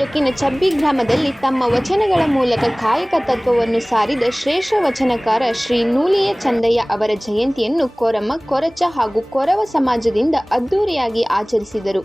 ತಾಲೂಕಿನ ಚಬ್ಬಿ ಗ್ರಾಮದಲ್ಲಿ ತಮ್ಮ ವಚನಗಳ ಮೂಲಕ ಕಾಯಕ ತತ್ವವನ್ನು ಸಾರಿದ ಶ್ರೇಷ್ಠ ವಚನಕಾರ ಶ್ರೀ ನೂಲಿಯ ಚಂದಯ್ಯ ಅವರ ಜಯಂತಿಯನ್ನು ಕೊರಮ್ಮ ಕೊರಚ ಹಾಗೂ ಕೊರವ ಸಮಾಜದಿಂದ ಅದ್ದೂರಿಯಾಗಿ ಆಚರಿಸಿದರು.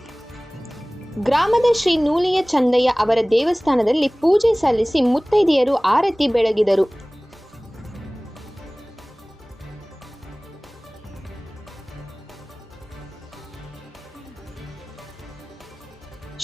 ಗ್ರಾಮದ ಶ್ರೀ ನೂಲಿಯ ಚಂದಯ್ಯ ಅವರ ದೇವಸ್ಥಾನದಲ್ಲಿ ಪೂಜೆ ಸಲ್ಲಿಸಿ ಮುತ್ತೈದೆಯರು ಆರತಿ ಬೆಳಗಿದರು.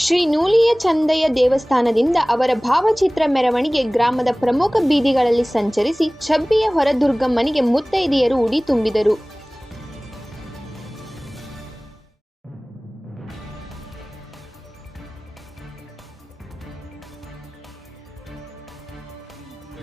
ಶ್ರೀ ನೂಲಿಯ ಚಂದಯ್ಯ ದೇವಸ್ಥಾನದಿಂದ ಅವರ ಭಾವಚಿತ್ರ ಮೆರವಣಿಗೆ ಗ್ರಾಮದ ಪ್ರಮುಖ ಬೀದಿಗಳಲ್ಲಿ ಸಂಚರಿಸಿ ಛಬ್ಬಿಯ ಹೊರದುರ್ಗಮ್ಮನಿಗೆ ಮುತ್ತೈದೆಯರು ಉಡಿ ತುಂಬಿದರು.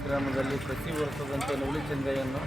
ಗ್ರಾಮದಲ್ಲಿ ಪ್ರತಿ ವರ್ಷದಂತೆ ನೂಲಿ ಚಂದೆಯನ್ನು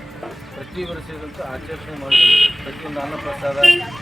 ಪ್ರತಿ ವರ್ಷದಂತೆ ಆಚರಣೆ ಮಾಡಿದರು. ಪ್ರತಿಯೊಂದು ಅನ್ನಪ್ರಸಾದ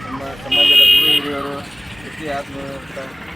ನಮ್ಮ ಸಮಾಜದ ಗುರು ಹಿರಿಯರು ಪ್ರತಿ ಆತ್ಮ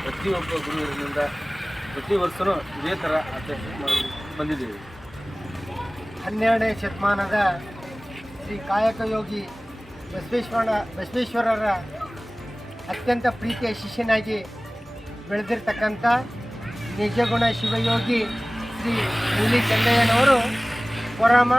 ಪ್ರತಿಯೊಬ್ಬ ಗುರುವಿನಿಂದ ಪ್ರತಿ ವರ್ಷವೂ ಇದೇ ಥರ ಆಚರಣೆ ಬಂದಿದ್ದೀವಿ. ಹನ್ನೆರಡನೇ ಶತಮಾನದ ಶ್ರೀ ಕಾಯಕ ಯೋಗಿ ಬಸವೇಶ್ವರ ಬಸವೇಶ್ವರರ ಅತ್ಯಂತ ಪ್ರೀತಿಯ ಶಿಷ್ಯನಾಗಿ ಬೆಳೆದಿರ್ತಕ್ಕಂಥ ನಿಜಗುಣ ಶಿವಯೋಗಿ ಶ್ರೀ ಹುಲಿ ಚಂದಯ್ಯನವರು ಕೊರಮ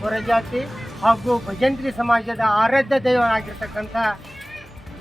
ಹೊರಜಾತಿ ಹಾಗೂ ಭಜಂತ್ರಿ ಸಮಾಜದ ಆರಾಧ್ಯ ದೈವನಾಗಿರ್ತಕ್ಕಂಥ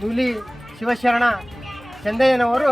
ನೂಲಿ ಶಿವಶರಣ ಚಂದಯ್ಯನವರು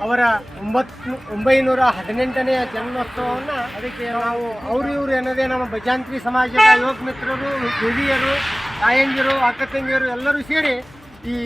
ಅವರ ಒಂಬತ್ತು ಒಂಬೈನೂರ ಹದಿನೆಂಟನೆಯ ಜನ್ಮೋತ್ಸವವನ್ನು ಅದಕ್ಕೆ ನಾವು ಅವರು ಇವರು ಎನ್ನದೇ ನಮ್ಮ ಭಜಾಂತ್ರಿ ಸಮಾಜದ ಯುವಕ ಮಿತ್ರರು, ಹಿರಿಯರು, ತಾಯಂದಿರು ಅಕ್ಕ ತಂಗಿಯರು ಎಲ್ಲರೂ ಸೇರಿ ಈ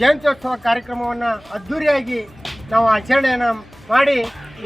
ಜಯಂತ್ಯೋತ್ಸವ ಕಾರ್ಯಕ್ರಮವನ್ನು ಅದ್ದೂರಿಯಾಗಿ ನಾವು ಆಚರಣೆಯನ್ನು ಮಾಡಿ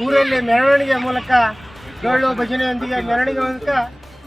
ಊರಲ್ಲಿ ಮೆರವಣಿಗೆ ಮೂಲಕ ಡೊಳ್ಳು ಭಜನೆಯೊಂದಿಗೆ ಮೆರವಣಿಗೆ ಮೂಲಕ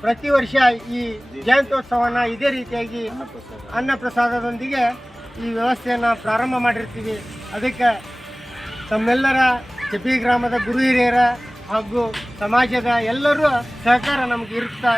ಪ್ರತಿ ವರ್ಷ ಈ ಜಯಂತ್ಯೋತ್ಸವವನ್ನು ಇದೇ ರೀತಿಯಾಗಿ ಅನ್ನ ಪ್ರಸಾದದೊಂದಿಗೆ ಈ ವ್ಯವಸ್ಥೆಯನ್ನು ಪ್ರಾರಂಭ ಮಾಡಿರ್ತೀವಿ. ಅದಕ್ಕೆ ತಮ್ಮೆಲ್ಲರ ಚಪಿ ಗ್ರಾಮದ ಗುರು ಹಿರಿಯರ ಹಾಗೂ ಸಮಾಜದ ಎಲ್ಲರೂ ಸಹಕಾರ ನಮಗೆ ಇರುತ್ತಾ,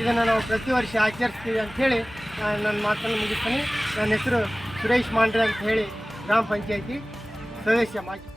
ಇದನ್ನು ನಾವು ಪ್ರತಿ ವರ್ಷ ಆಚರಿಸ್ತೀವಿ ಅಂಥೇಳಿ ನನ್ನ ಮಾತನ್ನು ಮುಗಿಸ್ತೀನಿ. ನನ್ನ ಹೆಸರು ಸುರೇಶ್ ಮಾಂಡ್ರೆ ಅಂತ ಹೇಳಿ ಗ್ರಾಮ ಪಂಚಾಯತಿ ಸದಸ್ಯ ಮಾಜಿ.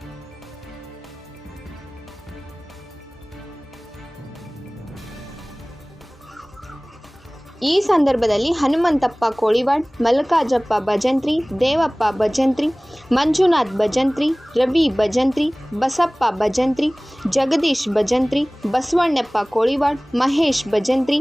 ಈ ಸಂದರ್ಭದಲ್ಲಿ ಹನುಮಂತಪ್ಪ ಕೋಳಿವಾಡ್ ಮಲ್ಲಿಕಾರ್ಜಪ್ಪ ಭಜಂತ್ರಿ, ದೇವಪ್ಪ ಭಜಂತ್ರಿ, ಮಂಜುನಾಥ್ ಭಜಂತ್ರಿ, ರವಿ ಭಜಂತ್ರಿ, ಬಸಪ್ಪ ಭಜಂತ್ರಿ, ಜಗದೀಶ್ ಭಜಂತ್ರಿ, ಬಸವಣ್ಣಪ್ಪ ಕೋಳಿವಾಡ್, ಮಹೇಶ್ ಭಜಂತ್ರಿ,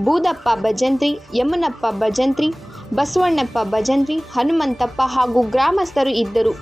ಬೂದಪ್ಪ ಭಜಂತ್ರಿ, ಯಮನಪ್ಪ ಭಜಂತ್ರಿ, ಬಸವಣ್ಣಪ್ಪ ಭಜಂತ್ರಿ, ಹನುಮಂತಪ್ಪ ಹಾಗೂ ಗ್ರಾಮಸ್ಥರು ಇದ್ದರು.